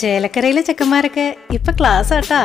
ചേലക്കരയിലെ ചെക്കന്മാരൊക്കെ ഇപ്പൊ ക്ലാസ് ആട്ടാ.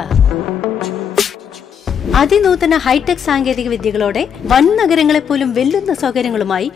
അതിനൂതന ഹൈടെക് സാങ്കേതിക വിദ്യകളോടെ വൻ നഗരങ്ങളെ പോലും വെല്ലുന്ന സൗകര്യങ്ങളുമായി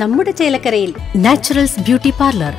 നമ്മുടെ ചേലക്കരയിൽ Naturals beauty parlour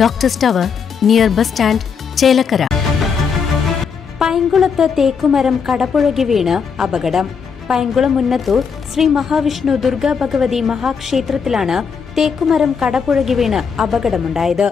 doctor tower near bus stand Chelakkara. പൈങ്കുളത്ത് തേക്കുമരം കടപുഴകി വീണ് അപകടം. പൈങ്കുളം മുന്നത്തൂർ ശ്രീ മഹാവിഷ്ണു ദുർഗാ ഭഗവതി മഹാക്ഷേത്രത്തിലാണ് തേക്കുമരം കടപുഴകി വീണ് അപകടമുണ്ടായത്.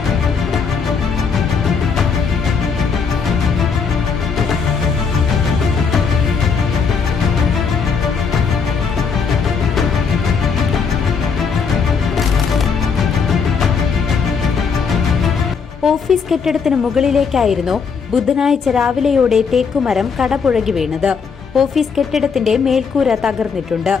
ഓഫീസ് കെട്ടിടത്തിന് മുകളിലേക്കായിരുന്നു ബുധനാഴ്ച രാവിലെയോടെ തേക്കുമരം കടപുഴകി വീണത്. ഓഫീസ് കെട്ടിടത്തിന്റെ മേൽക്കൂര തകർന്നിട്ടുണ്ട്.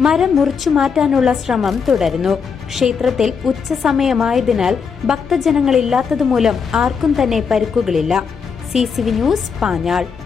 മരം മുറിച്ചു മാറ്റാനുള്ള ശ്രമം തുടരുന്നു. ക്ഷേത്രത്തിൽ ഉച്ചസമയമായതിനാൽ ഭക്തജനങ്ങളില്ലാത്തതുമൂലം ആർക്കും തന്നെ പരിക്കുകളില്ല. C C V news Panjal.